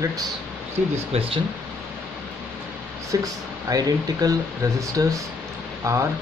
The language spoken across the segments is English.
let's see this question. Six identical resistors are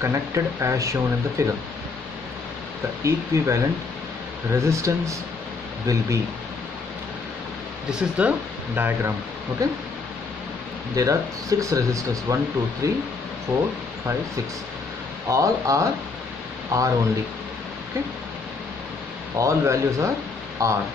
connected as shown in the figure. The equivalent resistance will be this is the diagram okay? There are six resistors 1 2 3 4 5 6 all are r only okay? All values are r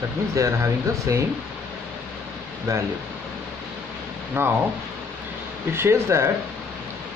that means they are having the same value. Now it says that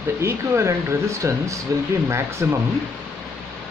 the equivalent resistance will be maximum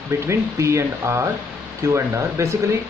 between p and r q and r basically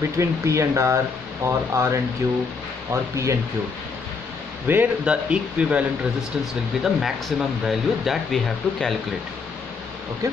between p and r or r and q or p and q where the equivalent resistance will be the maximum value that we have to calculate. Okay?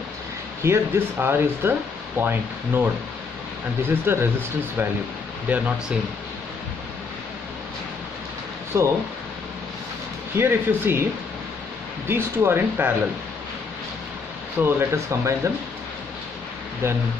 Here this r is the point node and this is the resistance value. They are not same. So here if you see these two are in parallel. So let us combine them. Then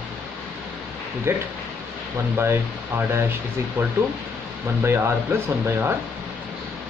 you get 1 by r dash is equal to 1 by r plus 1 by r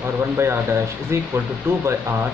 or 1 by r dash is equal to 2 by r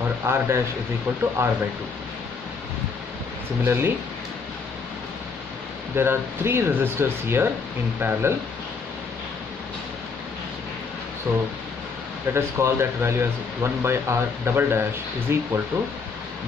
or r dash is equal to r by 2 similarly there are three resistors here in parallel. So let us call that value as 1 by r double dash is equal to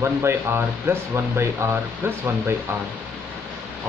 1 by r plus 1 by r plus 1 by r.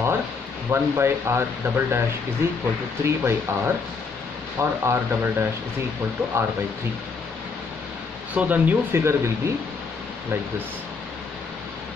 Or 1 by r double dash is equal to 3 by r or r double dash is equal to r by 3 so the new figure will be like this.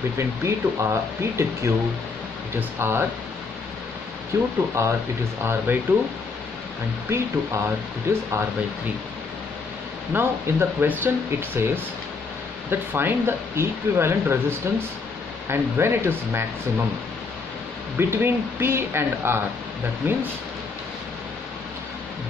Between p to r p to q it is r q to r it is r by 2 and p to r it is r by 3 now in the question it says that find the equivalent resistance and when it is maximum between p and r. That means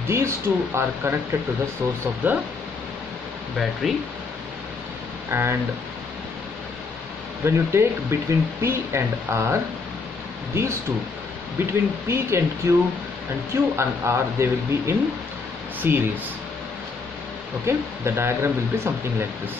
these two are connected to the source of the battery and when you take between p and r these two between p and q and q and r they will be in series. Okay? The diagram will be something like this.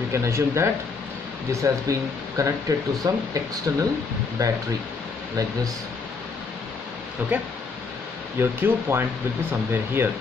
We can assume that this has been connected to some external battery like this. Okay? Your q point will be somewhere here.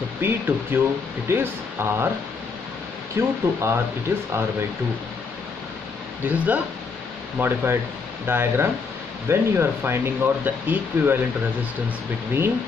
So p to q it is r. Q to r it is r by 2 this is the modified diagram when you are finding out the equivalent resistance between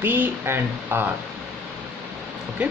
p and r. Okay?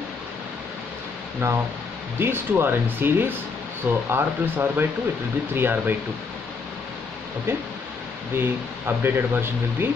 Now these two are in series so r plus r by 2 it will be 3r by 2 okay? The updated version will be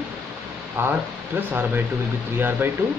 r plus r by 2 will be 3r by 2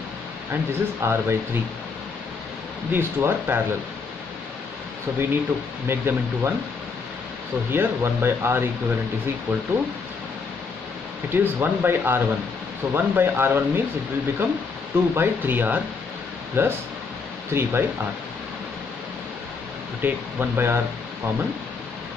and this is r by 3 these two are parallel. So we need to make them into one so here 1 by r equivalent is equal to it is 1 by r1 so 1 by r1 means it will become 2 by 3r plus 3 by r. We take 1 by r common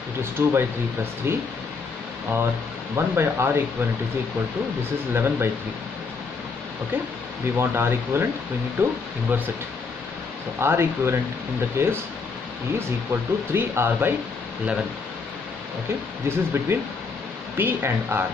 it is 2 by 3 plus 3 or 1 by r equivalent is equal to this is 11 by 3 okay? We want r equivalent we need to inverse it. So r equivalent in the case is equal to 3r by 11 okay? This is between p and r.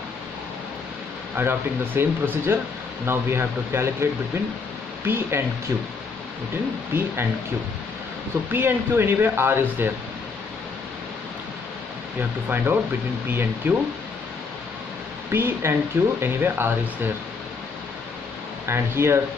Adopting the same procedure now we have to calculate between p and q. Between p and q. So p and q anyway r is there. You have to find out between p and q. P and q anyway r is there. And here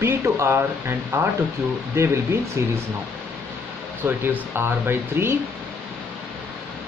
p to r and r to q they will be in series now. So it is r by 3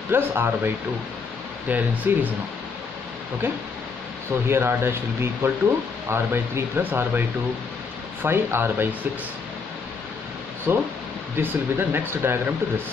plus r by 2 they are in series now. Okay? So here r dash will be equal to r by 3 plus r by 2 5 r by 6 so this will be the next diagram to this.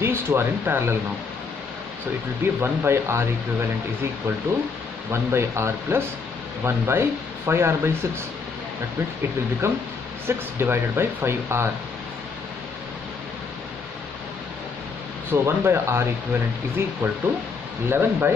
These two are in parallel now. So it will be 1 by r equivalent is equal to 1 by r plus 1 by 5 r by 6 that means it will become 6 divided by 5 r so 1 by r equivalent is equal to 11 by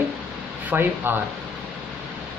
5 r.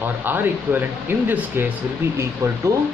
Or R equivalent in this case will be equal to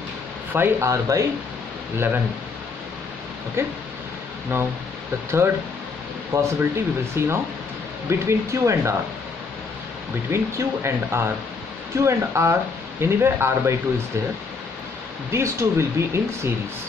5R by 11 okay? Now the third possibility we will see now. Between Q and R. Between Q and R. Q and R anyway R by 2 is there. These two will be in series.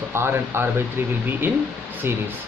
So R and R by 3 will be in series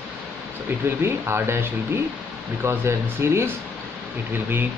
so it will be R dash will be because they are in series it will be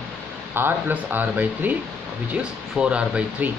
R plus R by 3 which is 4R by 3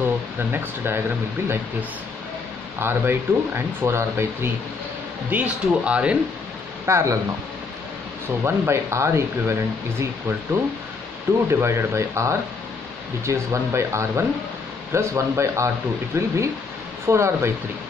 so the next diagram will be like this. R by 2 and 4R by 3 these two are in parallel now. So 1 by R equivalent is equal to 2 divided by R which is 1 by R1 plus 1 by R2 it will be 4R by 3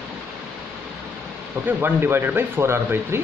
okay 1 divided by 4R by 3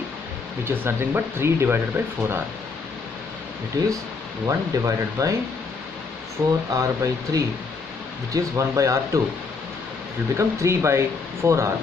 which is nothing but 3 divided by 4R it is 1 divided by 4R by 3 which is 1 by R2 it will become 3 by 4R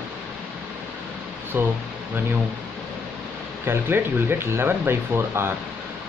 so when you calculate you will get 11 by 4R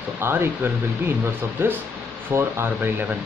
so R equivalent will be inverse of this 4R by 11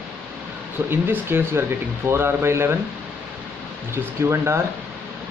so in this case you are getting 4R by 11 which is Q and R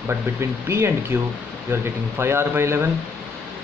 but between P and Q you are getting 5R by 11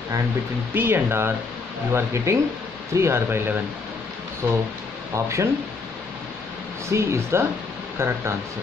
and between P and R you are getting 3R by 11 so option C is the correct answer.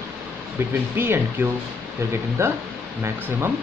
Between P and Q you are getting the maximum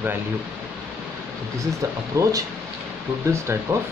value. So this is the approach to this type of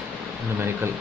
numerical